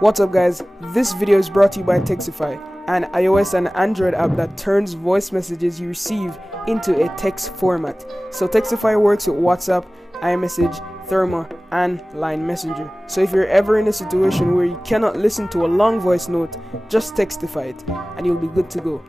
What's up guys, this video is brought to you by Textify, an iOS and Android app that turns voice messages you receive into a text format. So Textify works with WhatsApp, iMessage, Threema, and Line Messenger. So if you're ever in a situation where you cannot listen to a long voice note, just Textify it and you'll be good to go.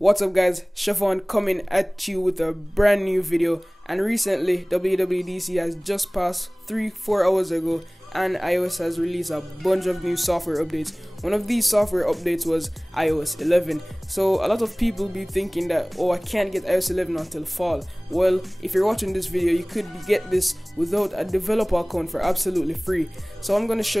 What's up guys, Shevon coming at you with a brand new video. And recently WWDC has just passed 3-4 hours ago and iOS has released a bunch of new software updates. One of these software updates was iOS 11. So a lot of people be thinking that oh I can't get iOS 11 until fall. Well, if you're watching this video, you could get this without a developer account for absolutely free. So I'm going to show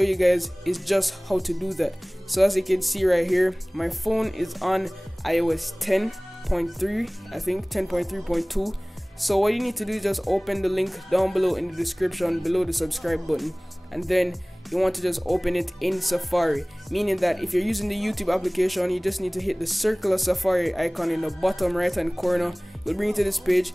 you guys is just how to do that. So as you can see right here, my phone is on iOS 10.3, I think 10.3.2. So what you need to do is just open the link down below in the description below the subscribe button. And then you want to just open it in Safari meaning that if you're using the YouTube application you just need to hit the circular Safari icon in the bottom right hand corner. You'll bring you to this page.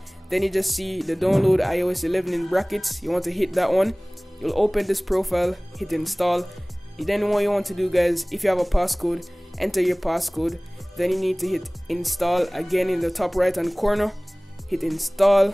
Then you just see the download iOS 11 in brackets. You want to hit that one. You'll open this profile hit install. Then what you want to do guys if you have a passcode enter your passcode. Then you need to hit install again in the top right hand corner hit install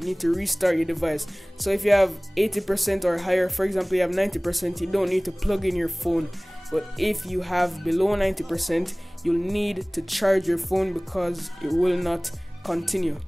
you need to restart your device. So if you have 80% or higher for example you have 90% you don't need to plug in your phone. But if you have below 90% you'll need to charge your phone because it will not continue.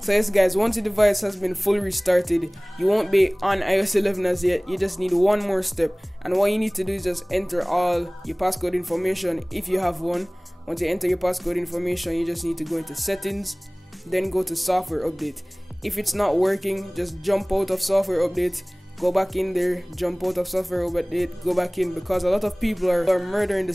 So yes guys once your device has been fully restarted you won't be on iOS 11 as yet. You just need one more step. And what you need to do is just enter all your passcode information if you have one. Once you enter your passcode information you just need to go into settings then go to software update. If it's not working just jump out of software update go back in there jump out of software update go back in because a lot of people are, are murdering the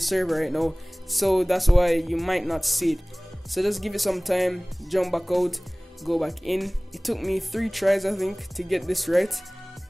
server right now. So that's why you might not see it. So just give it some time jump back out go back in. It took me three tries i think to get this right.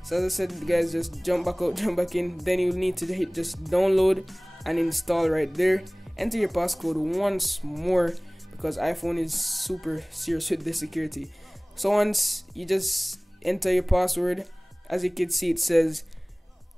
So as i said guys just jump back out jump back in. Then you'll need to hit just download and install right there. Enter your passcode once more because iPhone is super serious with the security. So once you just enter your password, as you can see, it says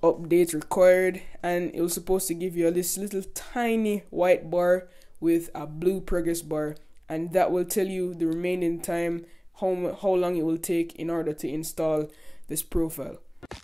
update required, and it was supposed to give you this little tiny white bar with a blue progress bar, and that will tell you the remaining time how how long it will take in order to install this profile.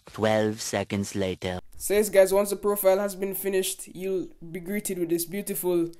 12 seconds later. Says guys, once the profile has been finished, you'll be greeted with this beautiful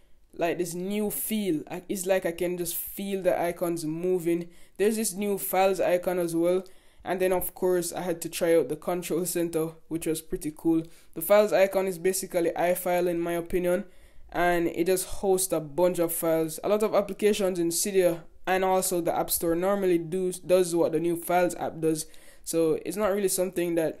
like this new feel. It's like i can just feel the icons moving. There's this new files icon as well. And then of course i had to try out the control center which was pretty cool. The files icon is basically ifile in my opinion. And it just hosts a bunch of files. A lot of applications in cydia and also the app store normally do does what the new files app does. So it's not really something that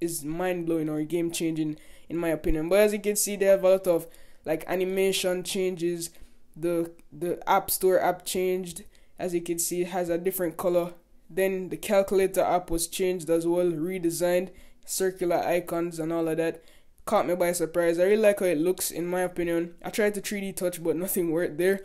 is mind-blowing or game-changing in my opinion. But as you can see they have a lot of like animation changes the the app store app changed. As you can see it has a different color. Then the calculator app was changed as well redesigned circular icons and all of that. Caught me by surprise. I really like how it looks in my opinion. I tried to 3d touch but nothing worked there.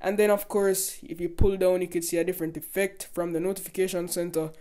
And then of course if you pull down you can see a different effect from the notification center.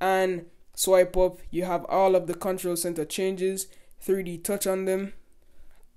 And swipe up you have all of the control center changes 3d touch on them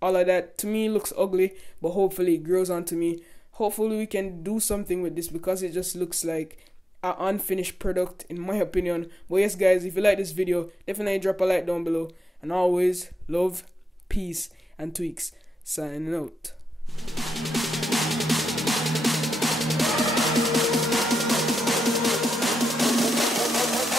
all of that. To me looks ugly but hopefully it grows onto me. Hopefully we can do something with this because it just looks like an unfinished product in my opinion. But yes guys if you like this video definitely drop a like down below. And always love peace and tweaks. Signing out